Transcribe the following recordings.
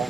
thì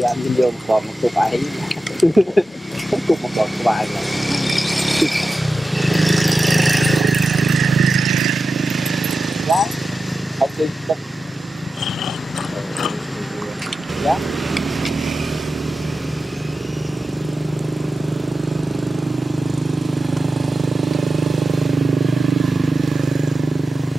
anh nhìn vô một còn một cục ấy cục một cục của bài rồi học sinh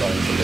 công của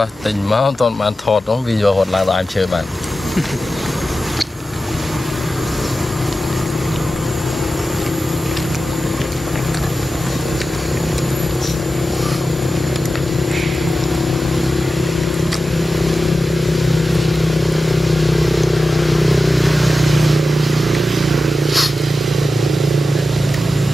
ខ្លះទិញមកមិនទាន់បានថតនោះវាយករត់ឡើងដើមឈើបាន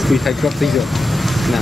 作りたいクラフ以上。なあ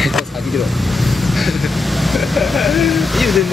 ヘッド下げてろいでよ全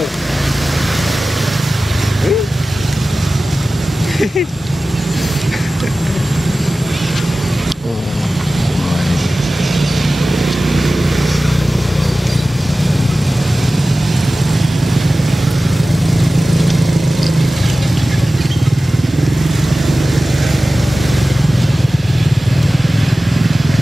うん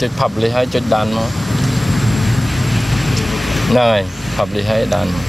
ចុច publish ហើយចុចដានមកហ្នឹងហើយ publish ហើយដានមក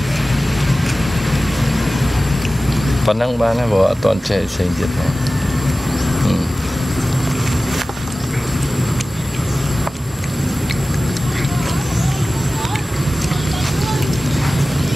ប៉ុណ្ណឹងបានហើយព្រោះអត់ទាន់ចេះផ្សេងទៀតមកហឹម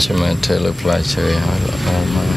ចាំមើលធ្វើលើផ្លែឈើហើយល្អមក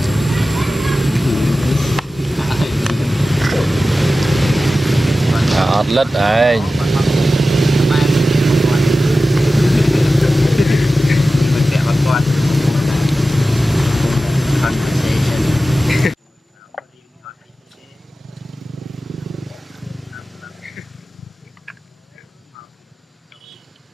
អាអត់លិតឯង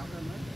cameraman.